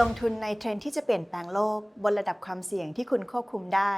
ลงทุนในเทรนที่จะเปลี่ยนแปลงโลก บนระดับความเสี่ยงที่คุณควบคุมได้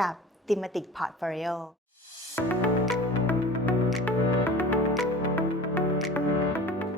กับ Thematic Portfolio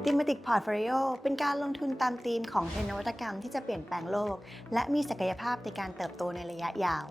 Thematic Portfolio เป็นการลงทุนตามธีมของเทรนนวัตกรรมที่จะเปลี่ยนแปลงโลก และมีศักยภาพในการเติบโตในระยะยาว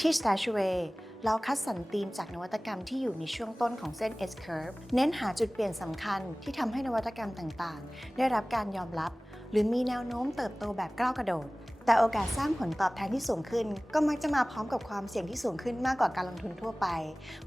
ที่ Stashway เราคัดสรรธีมจากนวัตกรรมที่อยู่ในช่วงต้นของเส้น S curve เน้นหาจุดเปลี่ยนสำคัญที่ทำให้นวัตกรรมต่างๆ ได้รับการยอมรับ หรือมีแนวโน้มเติบโตแบบก้าวกระโดด แต่โอกาสสร้างผลตอบแทนที่สูงขึ้น ก็มักจะมาพร้อมกับความเสี่ยงที่สูงขึ้นมากกว่าการลงทุนทั่วไป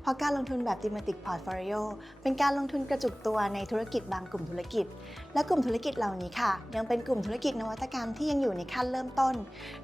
เพราะการลงทุนแบบ thematic portfolio เป็นการลงทุนกระจุกตัวในธุรกิจบางกลุ่มธุรกิจ และกลุ่มธุรกิจเหล่านี้ค่ะ ยังเป็นกลุ่มธุรกิจนวัตกรรมที่ยังอยู่ในขั้นเริ่มต้น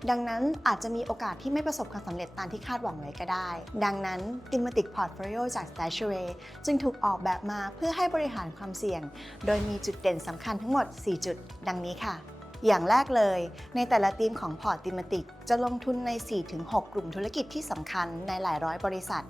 ดังนั้นอาจจะมีโอกาสที่ไม่ประสบความสำเร็จตามที่คาดหวังไว้ก็ได้ ดังนั้น thematic portfolio จาก Stashaway จึงถูกออกแบบมาเพื่อให้บริหารความเสี่ยง โดยมีจุดเด่นสำคัญทั้งหมด 4 จุด ดังนี้ค่ะ อย่างแรกเลย ในแต่ละทีมของพอร์ตติมติก จะลงทุนใน 4-6 กลุ่มธุรกิจที่สำคัญในหลายร้อยบริษัท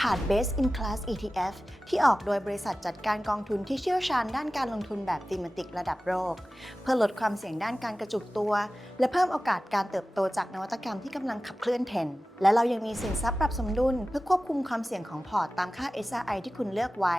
ผ่าน Best in Class ETF ที่ออกโดยบริษัทจัดการกองทุนที่เชี่ยวชาญด้านการลงทุนแบบติมติกระดับโลกเพื่อลดความเสี่ยงด้านการกระจุกตัว และเพิ่มโอกาสการเติบโตจากนวัตกรรมที่กำลังขับเคลื่อนเทรนด์และเรายังมีสินทรัพย์ปรับสมดุล เพื่อควบคุมความเสี่ยงของพอร์ตตามค่า SRI ที่คุณเลือกไว้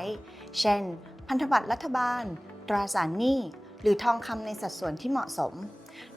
เช่น พันธบัตรรัฐบาล ตราสารหนี้ หรือทองคำในสัดส่วนที่เหมาะสม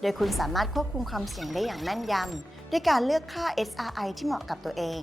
โดยคุณสามารถควบคุมความเสี่ยงได้อย่างแม่นยำด้วยการเลือกค่า SRI ที่เหมาะกับตัวเอง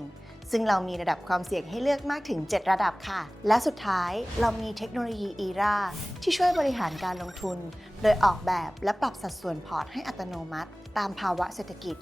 ซึ่งเรามีระดับความเสี่ยงให้เลือกมากถึง 7 ระดับค่ะ และสุดท้ายเรามีเทคโนโลยี ERA ที่ช่วยบริหารการลงทุน โดยออกแบบและปรับสัดส่วนพอร์ตให้อัตโนมัติ ตามภาวะเศรษฐกิจ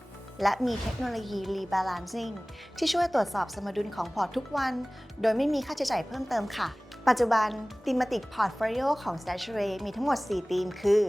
และมีเทคโนโลยี Rebalancing ที่ช่วยตรวจสอบสมดุลของพอร์ตทุกวัน โดยไม่มีค่าใช้จ่ายเพิ่มเติมค่ะ ปัจจุบัน Thematic Portfolio ของ Stashaway มีทั้งหมด 4 ธีมคือ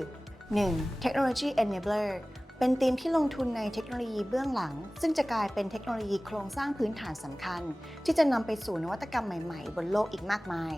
1. Technology Enabler เป็นธีมที่ลงทุนในเทคโนโลยีเบื้องหลัง ซึ่งจะกลายเป็นเทคโนโลยีโครงสร้างพื้นฐานสำคัญ ที่จะนำไปสู่นวัตกรรมใหม่ๆ บนโลกอีกมากมาย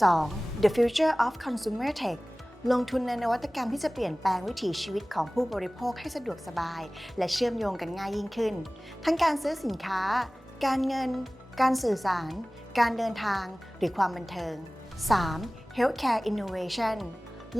2. The Future of Consumer Tech ลงทุนในนวัตกรรมที่จะเปลี่ยนแปลงวิถีชีวิตของผู้บริโภคให้สะดวกสบาย และเชื่อมโยงกันง่ายยิ่งขึ้น ทั้งการซื้อสินค้า การเงิน การสื่อสาร การเดินทาง หรือความบันเทิง 3. Healthcare Innovation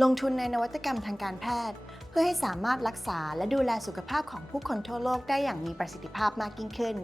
ลงทุนในนวัตกรรมทางการแพทย์ เพื่อให้สามารถรักษาและดูแลสุขภาพของผู้คนทั่วโลกได้อย่างมีประสิทธิภาพมากยิ่งขึ้น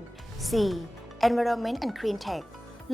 4. Environment and Clean Tech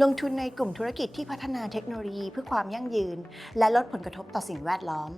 ลงทุนในกลุ่มธุรกิจที่พัฒนาเทคโนโลยีเพื่อความยั่งยืน และลดผลกระทบต่อสิ่งแวดล้อม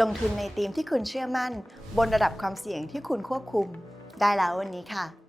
ลงทุนในธีมที่คุณเชื่อมั่น บนระดับความเสี่ยงที่คุณควบคุม ได้แล้ววันนี้ค่ะ